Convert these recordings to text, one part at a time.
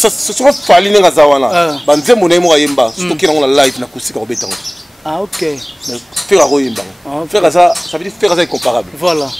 soko fali ndenge aza wana ah. banzembo na ye moko ayemba hmm. soki nango na live na kusika kobeta ngo ah, ok fere akoyemba ngo ah, fere aza ça veut dire fere aza incomparable voilà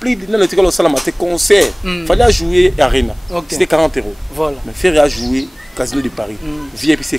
plus nano etikala osalama te concert hmm. fali ajoue arena c'était 40 euros mais fere ajoue casino de paris hmm. vip c'est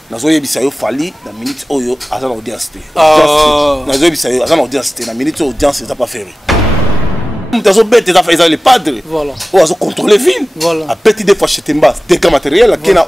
nazoyebisa yo fali na minute oyo aza na audience te ah. nazoyebisa yo aza na audience te na minute oyo audience eza pa ferre moto azobeta eza eza le padre oyo azocontrole ville abeti de fois chetemba dega matériel ake na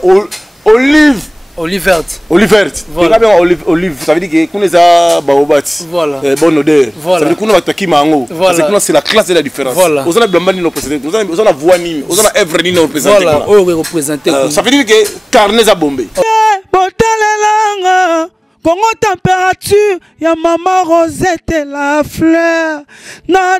olive olivert olivert eza bien olive olive ça veut dire que kuna eza baobat voilà eh, bonne odeur voilà. ça veut dire kuna bato bakima yango voilà. parce que kuna c'est la classe de la différence voilà. oza na bilamba nini opresente oza na voix nini oza na œuvre nini opresente voilà oyo okopresente euh, ça veut dire que carnet eza bombe eh, botalelanga kongo température ya mama rosette la fleur na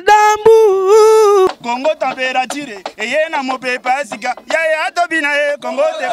dambu kongo température eye na mopepe ya sika yaye atobi na ye kongo te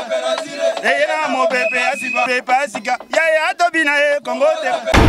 eye na mopepe ya sika pepe ya sika yaye atobi na ye kongo te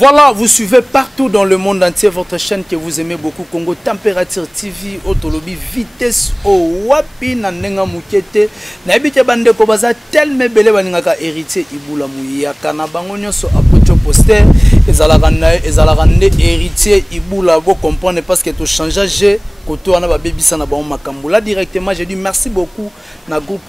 Voilà, vous suivez partout dans le monde entier votre chaîne que vous aimez beaucoup, Congo Température TV, Otolobi, Vitesse au Wap. pi na ndenga moke te nayebi te bandeko baza telme ebele balingaka héritier ibula moyaka na bango nyonso apocho poster ezalaka na ezalaka nde héritier ibula bo comprendre parce que to changea je kote wana babebisa na bango makambo la directement je dis merci beaucoup na groupe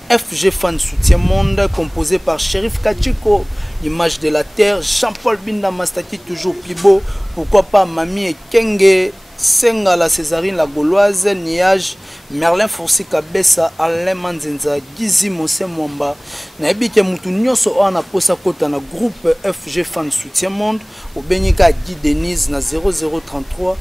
fg fan soutien monde composé par shérif kachiko image de la terre jean paul binda mastaki toujours pibo pourquoi pas mami ekenge Sengala, Cesarine la Gauloise, Nuage, Merlin Foursi Kabesa, Alain Manzenza, Gizi Mose Mwamba. Nayebi ke mutu nyoso oyo na posa kota na groupe FG Fan Soutien Monde, obengi ka Guy Denise na 0033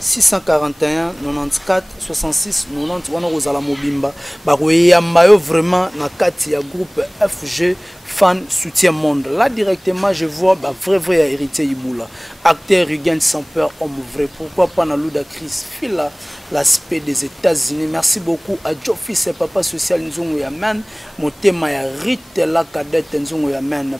641 94 66 90 wana okozala mobimba bakoyamba yo vraiment na kati ya groupe FG fan soutien monde là directement je vois ba vrai vrai ya héritier iboula acteur rugen sans peur homme vrai pourquoi pas na luda chris fila l'aspect des états-unis merci beaucoup à joe fils papa social nzungu ya man motema ya rite la cadette nzungu ya man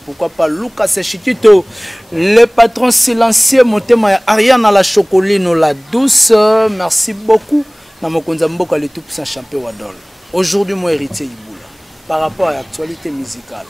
pourquoi pas lucas chikito le patron silencieux motema ya ariana la chocolino la douce merci beaucoup na mokonzi ya mboka le tout puissant champion wadol Aujourd'hui moi Heritier Ibula par rapport à l'actualité musicale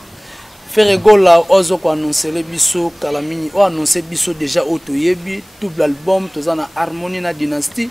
Ferre Gola ozo ko annoncer le biso kala mingi o annoncer biso déjà o toyebi double album toza na harmonie na dynastie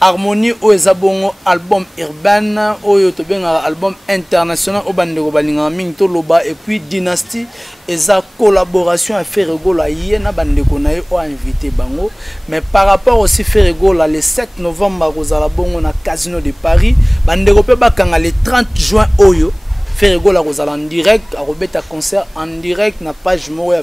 harmonie oyo eza bongo album urbaine oyo tobengaka album international oyo bandeko balingaka mingi toloba et puis dynastie eza collaboration ya Ferre Gola ye na bandeko na ye oyo invité bango mais par rapport aussi Ferre Gola le 7 novembre akozala bongo na Casino de Paris bandeko mpe bakanga le 30 juin oyo Ferre Gola akozala en direct akobeta concert en direct na page moko ya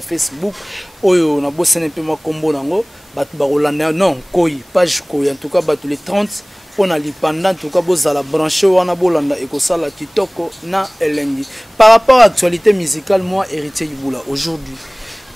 Facebook oyo na bosene mpe mwa kombo nango bato bakolanda non koi page koi en tout cas bato le 30 pona lipanda ntuka bozala branche wana bolanda ekosala kitoko na elengi par rapport à actualité musicale moi héritier libula aujourd'hui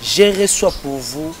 je reçois pour vous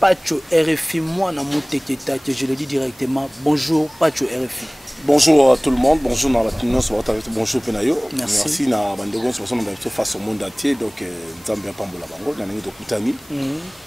pacho rfi mwana moteketa que je le dis directement bonjour pacho rfi Bonjour à tout le monde, bonjour dans la finance, bonjour Penayo. Merci. Merci na bandeko nyonso basomba na biso face au monde entier donc euh, Nzambe apambola bango na ndenge tokutani. Mm -hmm.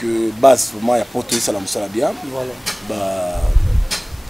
que base vraiment ya poto esala mosala bien voilà. ba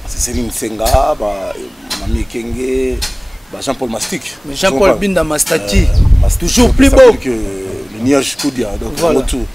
ceceli nsenga ba mami ekenge ba jean paul mastic jean paul binda mastati euh, toujours plus beau que le nuage kudia donc voilà. tout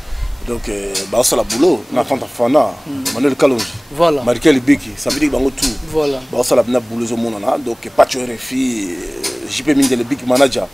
donc euh, baosala boulot na fanta fana mm. manuel kalonji voilà. marike libiki ça veut dire bango tout voilà. baosala bina boulot ezomonana donc pacho refi euh, jp mindele big manager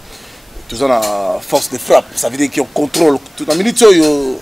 toza na force de frappe ça veut dire que contrôle na minute oyo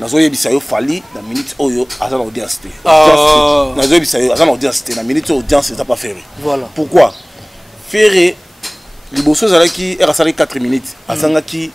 nazoyebisa yo fali na minute oyo aza na audience te ah. nazoyebisa yo aza na audience te na minute oyo audience eza pa ferre voilà. pourquoi ferre liboso ezalaki ere asalaki 4 minutes asangaki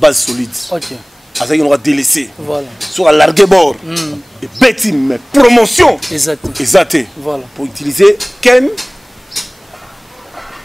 base solide okay. azalaki noka délaissé voilà. soki alargue bord mm. ebeti mais promotion eza te voilà. pour utiliser ken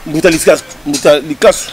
mbuta likasu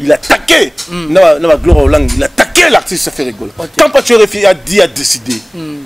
il a attaqué mm. na, na bagloire olangi il a attaqué l'artiste fait rigola okay. quand pacho refi a dit a décidé mm.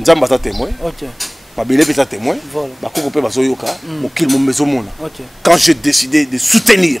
nzambe aza témoin okay. mabele mpe eza témoin voilà. bakoko mpe bazoyoka mm. mokili momezomona okay. quand j'ai décidé de soutenir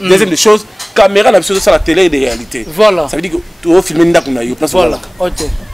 Mm. Deuxième des choses, caméra na biso ça la télé de réalité. Voilà. Ça veut dire que tu vas filmer ndaku na yo place voilà. OK.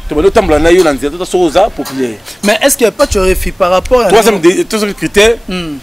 Tu vas tambola na yo na nzela to soza populaire. Mais est-ce que pas tu réfléchis par rapport à Troisième des troisième critère. Mm.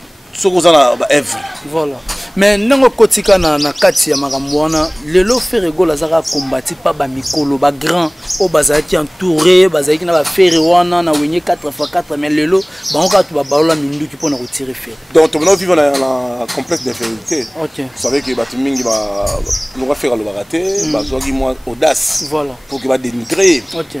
Soko za na ba œuvre. Voilà. mais ndenge okotika na, na kati ya makambo wana lelo fere gol azalaka kombati mpa bamikolo bagrand oyo bazalaki entouré bazalaki na bafere wana na wenye 4 x 4 mais lelo bango kaka to babalola minduki mpo na kotire fere donc tobandaki vivre na, na complexe d'infériorité okay. savais que bato mingi loka fere alobaka te mm. bazwaki mwa audace voilà. pour que badénigre okay.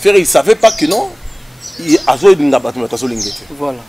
fere il savait pas que non azolinga bato bato azolinga te voilà.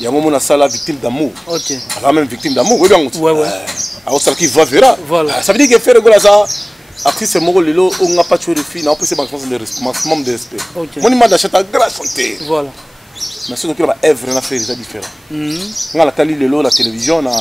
yango mona asala victime d'amour okay. azala même victime d'amour oyebi yango te ouais, ouais. euh, aosalaki voix vera voilà. euh, ça veut dire que fere gola aza artiste moko lelo onga pacho refi naopesa bango maximum de respect okay. moni madachata grâce te voilà. mais soki okela baevre na frere eza différent mhm. nga natali lelo na télévision na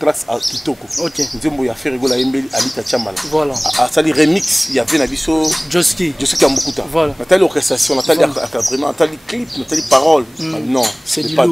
trace kitoko nzembo ya frere gola ayembeli alita chamala asali remix ya vie na biso joski ya mokuta natali orchestration natali acadrement natali clip natali parole mhm. ah, non c'est pas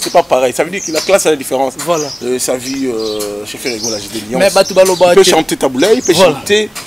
c'est pas pareil ça veut dire que la classe a la différence voilà. euh, sa vie euh, chez frere gola je mais bato balobaa peut chanter taboulay peut chanter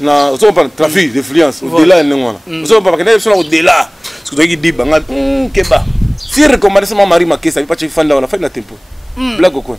na ozo comprendre trafic de fluence au-delà ya ndenge wana ozo comprendre bakenda biso na au-delà soki toyaki diba nga hmm, keba si recommande sama mari makesa bipa cheki fanda wana fai na tempo hmm. blague okwe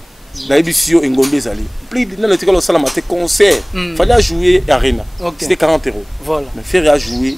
nayebisi yo engombe ezali plus nano etikala osalama te concert hmm. fali ajoue arena c'était 40 euros mais ferre ajoue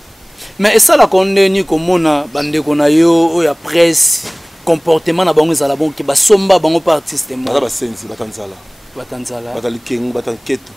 mais esalaka yo ndeni komona bandeko na yo oyo ya presse comportement na bango ezala bonke basomba bango mpe artiste mo baza basenzi bata nzala bata nzala bata likengu bata nketo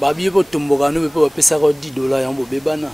babie botomboka no mpe bapesaka 10 dollars yango bobebana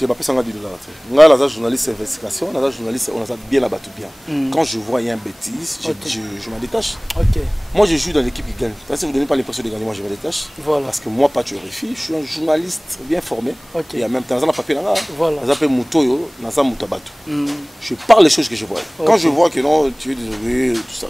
te bapesanga 10 dollars te ngai naza journaliste investigation naza journaliste oyo naza bien na bato bien mm. quand je vois un bêtise je, okay. je, je m'en détache okay. moi je joue dans l'équipe qui gagne parce que vous donnez pas l'impression de gagner moi je me détache voilà. parce que moi pas tu refis je suis un journaliste bien formé okay. et en même temps naza na papier na nga voilà. naza mpe moto oyo naza moto ya bato mm. je parle les choses que je vois okay. quand je vois que non tu es désolé tout ça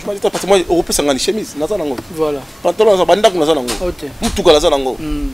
je m'en dis parce que moi okopesa nga ni chemise naza nango voilà. pantalon naza bandako naza nango okay. motuka naza nango mm.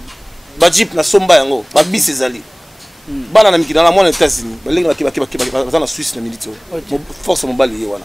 bajeep nasomba yango babisi ezali mm. bana na mikili na mwana na états-unis balenge baza na suisse na minute oyo force mobali ye wana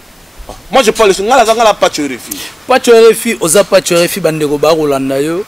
Moi je parle sur ngala zanga la patcho refi. Patcho refi oza patcho refi bande ko ba kolanda yo.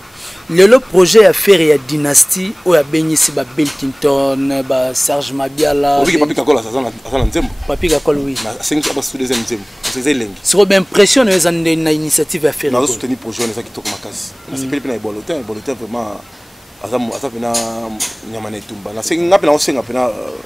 Le le projet ya ferre ya dynastie oyo abengisi ba Bill Clinton, ba Serge Mabiala. Obi papi kakola ça zanga ça na nzembo. Papi kakola oui. Na sengi ba sous deuxième nzembo. C'est ça lengi. C'est quoi impression eza na initiative ya ferre. Na soutenir projet on eza kitoko makasi. Na sepeli pe na bolotin, bolotin vraiment aza aza pena nyama na etumba na sengi ngape na osenga pena euh,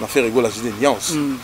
na faire egola jide nuance mm.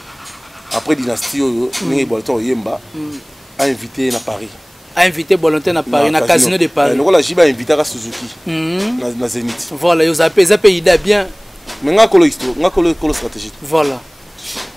après dynastie oyo mm. ndenge mm. bolontin oyemba mm. a invité na paris a invité bolontin na paris na, na casino, casino de paris eh, lokola jibe ainvitaka suzuki mm. na, na zenith voilà yo zape eza mpe ida bien mais nga kolo histo nga kolo kolo stratégie voilà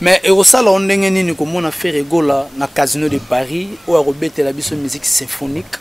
mais ekosala o ndenge nini komona faire egola na casino de paris oyo akobetela biso musique symphonique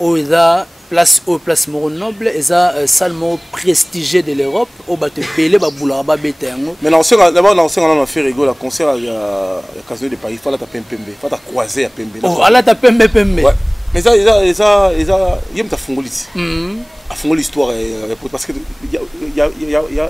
oyo eza place oyo place moko noble eza euh, salle moko prestigieux de l'europe oyo bato ebele babulaka babeta yango mais nakosenga d'abord nakosenga nano affaire ego la concert ya casino de paris falata mpe mpembe fata croise ya pembe oh, alata pembe pembe mais eza eza eza eza ye moto afungoli ti hmm. afungoli histoire euh, ya parce que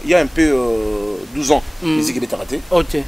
ya un peu 12 euh, ans hmm. musique ebetaka te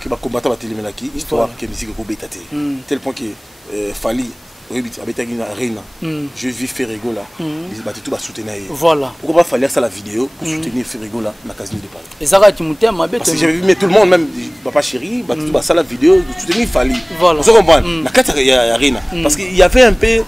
que bacombatant batelemelaki histoire ke musique ekobeta te hmm. tel point que euh, Fally oyebi abetaki na arena mm. je vis ferregola mm. bato tu basoutenir ye voilà pourquoi pas fallait asala vidéo pour mm. soutenir ferregola na casino de paris ezalaka kimotema mabe parce que j'avais vu mais tout le monde même papa chéri bato tu mm. basala vidéo soutenir fallait voilà vous comprenez mm. na kati ya arena mm. parce qu'il y avait un peu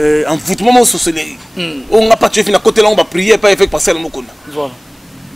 euh, envoûtement moko sosolei mm. oyo nga pati oyefi na kote lango baprière pa efek pasala mokona voilà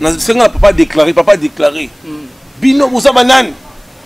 nasenga papa déclaré papa déclaré mm. bino boza banani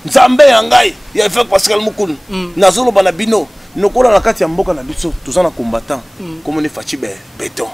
nzambe ya ngai ya evêque pascal mukulu mm. nazoloba na bino nokola na kati ya mboka na biso toza na combattant mm. komone faci be beton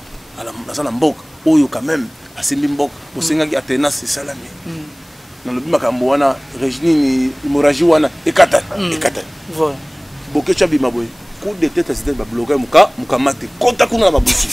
naza na mboka oyo quand même asimbi mboka bosengaki mm. atenas esalami mm. nalobi makambo wana reginini moragie wana ekatani mm. ekatani boketya bima boye coup de tête azitaki babloke moka mokamate kota kuna na babusi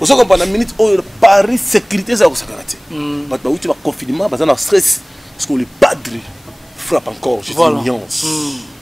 ozo comprendre na minute oyo paris sécurité eza kosakana te bato bawuti baconfinement baza na stress Parce que le padre frappe encore, je voilà. dis nuance. Mm.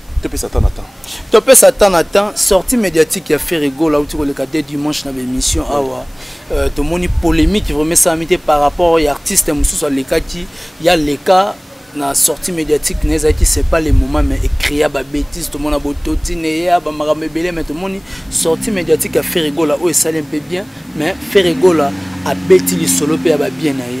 tope satan na temps tope satan na temps sortie médiatique ya ferregola auti koleka de dimanche na baémission awa euh, tomoni polémique vraiment esalami te par rapport ya artiste mosusu alekaki ya leka na sortie médiatique naye ezalaki c'est pas le moment mais écria babétise tomona bototi neya bamakambo ebele mais tomoni sortie médiatique ya ferigola oyo esali mpe bien mais ferigola abeti lisolo mpe ya babien na ye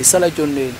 esalaki yo ndeni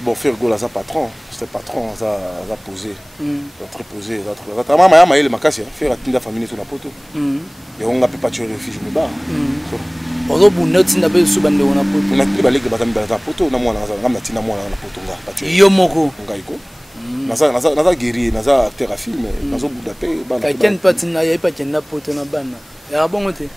bon ferigola aza patron c'est patron aza posé hmm. très posé aza très mayama mayele makasi feri atinda famille to na poto mm. yango nga mpe patio refuge mibaa mm. ozobunda otinda mpe lisusu bandeko na poto natindi baleki baza mibale aza poto na mwana nga natinda mwana nga na poto nga patio yo moko ngai ko mm. naza guerrier naza acteur ya film nazobuda mpe bana kakeni mpe atinda yaye mpe akenda poto na bana yaka bongo te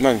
nani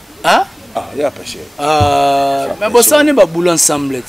ah ah ya pa chéri ah mais bosani ba boulot ensemble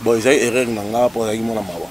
bon ezali erreur na nga po azalaki mwana mawa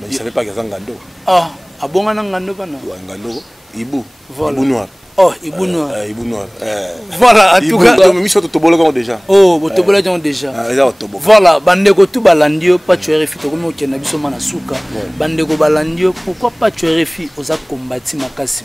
mais savais pas kaza ngando ah abonga na ngando bana wa ngando ibu voilà. ibu noir oh ibu euh, noir euh, ibu noir euh, voilà en tout cas to miso to tobolaka ngo déjà oh bo tobolaka ngo déjà ah, eza to bo voilà bande ko tu balandi yo pas tu refi to komo kenda biso mana suka bande ko balandi yo pourquoi pas tu refi oza combattre makasi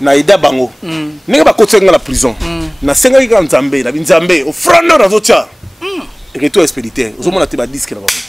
na aida bango mm. ndenge bakotisaki nga na prison mm. nasengaki kaka nzambe na binzambe ofrande oyo nazotya mm. retour expéditaire ozomona te badiske na bango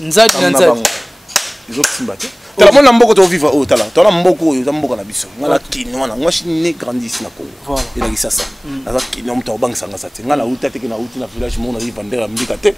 nzadi na nzadi ezosimba te tala mona mboko tovivre oyo tala tala mboko oyo eza mboka na biso ngai na kinois na ngwashi ne grandi isi na kongo elakisa sa naza kinois moto akobangisa nga za te ngai nauta teke nauti na village moko nazali vander ya mbika te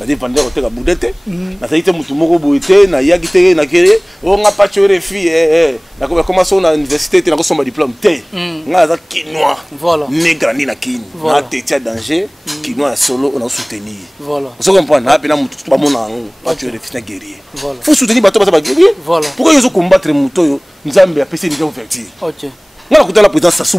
nazali vander koteka bude te nazali te motu moko boye te nayaki te nakeye o nga pacho refi eh, eh. nakobya koma so na université te nakosomba diplôme te mm. nga aza kinois voilà. ne grandi na kini voilà. na teti ya danger mm. kinois ya solo oyo nakosoutenir voilà. ozo comprendre na pena motu bamona yango pacho okay. refi na guerrier voilà. faut soutenir bato baza baguerrier voilà. pourquoi yo ozo combattre moto oyo nzambe apesi deja ouverture okay. nga nakutala président sasu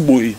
boye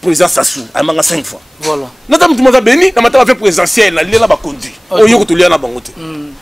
président sassou ayambanga 5 fois voilà. naza motu moza beni na matala ve présidentiel na lia na bakonduit okay. oyo kotolia na bango te mm.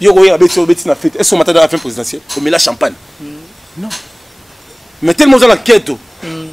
yo koyeba beti obeti na fete eso matala afe présidentiel omela champagne mm. non mais tellement oza na keto mm.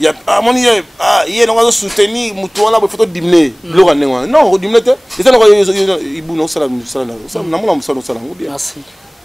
ya amoni ah, ye ah, ye nango azo soutenir motu wana boye foto dimine mm. biloko ya ndenge wana non odimine te eza noko ibuna osala mosala na yo namona mosala osala yango bien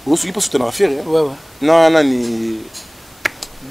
osuki mpo soutenaka fiere na nani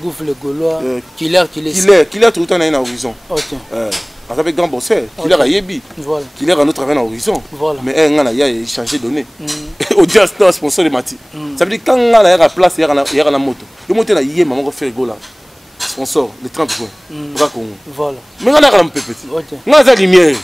Gouffre le Gaulois, euh, Killer, Killer. Killer, Killer, tout le temps, on a un horizon. Ok. Euh, aza mpe grand bosseur kiler ayebi kiler ano travaille na horizon mais e ngai na ya echange donné mm. audience to sponsor emati mm. ça veut dire quand ngai nayaka place yaka na moto yo moto na ye mama ko faire gola sponsor le 30 juin mm. oza congo mais ngai nayaka na mopepeti ngai aza lumière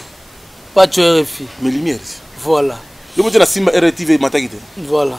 pas tueur efi mais lumière voilà yo moto na simba rtv emataki te voilà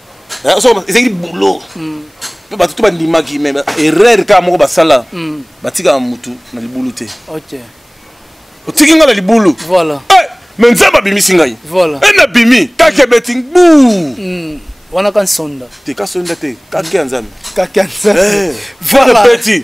ezalaki boulot mpe bato to bandimaki mais erreur kaka moko basala hmm. batikaka motu na libulu te otiki ngai na libulu eh, me nzambe abimisi ngai e eh, nabimi kake ebeti bu hmm. wana kansonda te kasonda te kake ya nzambe kake ya nzambe eh, voilà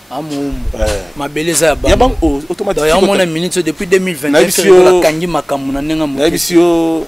mabele eza ya bangoyango mona minute oyo depuis 2021akangi makambo na ndenge nayebisi yo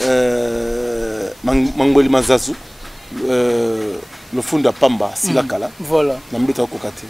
euh, mangweli mazazu euh, lofunda pamba sila mm. kala na mbeto akoka te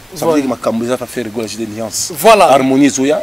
makambo eza fafere gola jide liance harmonie ezoya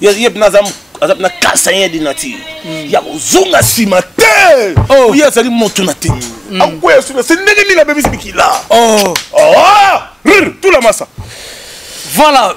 ye mpena aza aza mpena kasayen de nature hmm. ya kozonga nsima te oh. oye azali moto na te hmm. akweya suna se ndenge nini abebisi mikila oh. ah! tula masa voilà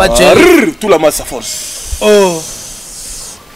ah, tula masa force oh.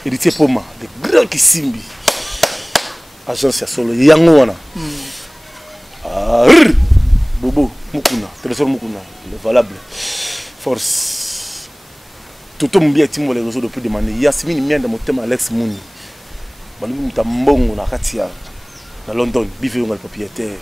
héritier poma le grand kisimbi agence ya solo yango wana hmm. ah, bobo mukuna trésor mukuna le valable force Toto Mbiye Timbo les réseaux depuis demander Yasmine Mianda Motema Alex Muni balobi moto ya mbongo na kati ya na London bive yonga le propriétaire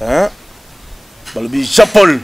hein balobi Jean Paul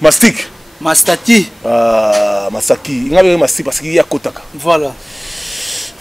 Mastic Mastaki ah Masaki nga bebe Mastic parce qu'il y a kotaka voilà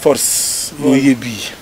force yoyebi voilà.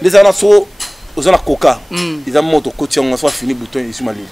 ndeza wana soko oza na coca mm. eza moto okoti yango so afini bouton esi malili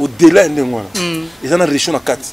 odela ya ndenge wana mm. eza na région na kati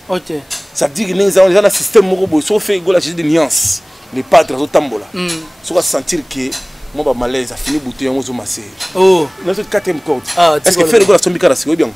ça veut dire ndenge eza wana eza na système moko boye so ofe egola jeu de nuance le padre azotambola mm. soki asentir ke mwa bamalaise afini bouton yango ozomaseye oh. nazo quatrième corde ah, est ce que fere egola asombi kaka na sika oyebi yango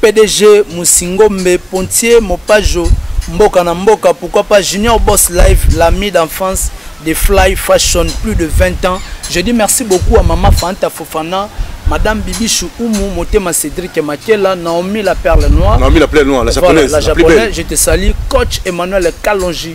Pdg Musingombe Pontier Mopajo mboka na mboka pourquoi pas Junior Boss Live l'ami d'enfance de Fly Fashion plus de 20 ans je dis merci beaucoup à Mama Fanta Fofana Madame Bibichou Oumou, Motema Cédric Makela, Naomi la Perle Noire. Naomi la Perle Noire, la japonaise. Voilà, la, la japonaise, je te salue. Coach Emmanuel Kalonji,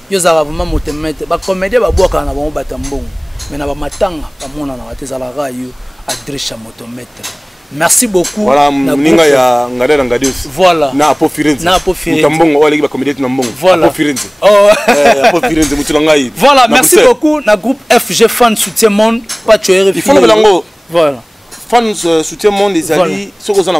yo ozalaka vraimen motemete bacomédien babwakaka na bango bato ya mbongo mai na bamatanga bamonanaka te ezalaka yo adresha motomete merci beaucoup voilà muninga ya ngada na ngadius voilà na apo firenze na apo firenze tambongo oyo aleki ba communauté na mbongo voilà apo firenze oh eh, apo firenze mutu na ngai voilà merci beaucoup na groupe FG fan soutien monde pacho RFI il faut le belango voilà fans euh, soutien monde ezali soki oza na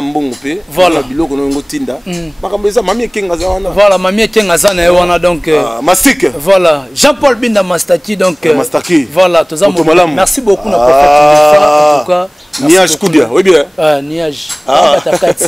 mbongo mpe voilà. biloko na yango tinda mm. makambo eza mami ekenga aza wana voilà mami ekenga aza na ye wana donc euh, ah, masike voilà jean paul binda mastaki donc ah, euh, mastaki voilà toza malamu merci beaucoup na ah. prophète en tout cas niage kudia oyebi ah, niage ah. kati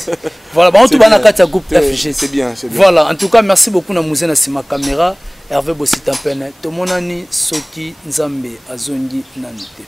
voilà bango tout bana kati ya groupe d'affiché c'est bien c'est bien voilà en tout cas merci beaucoup na musée na sima caméra herve bositampene tomonani soki nzambe azongi nanu te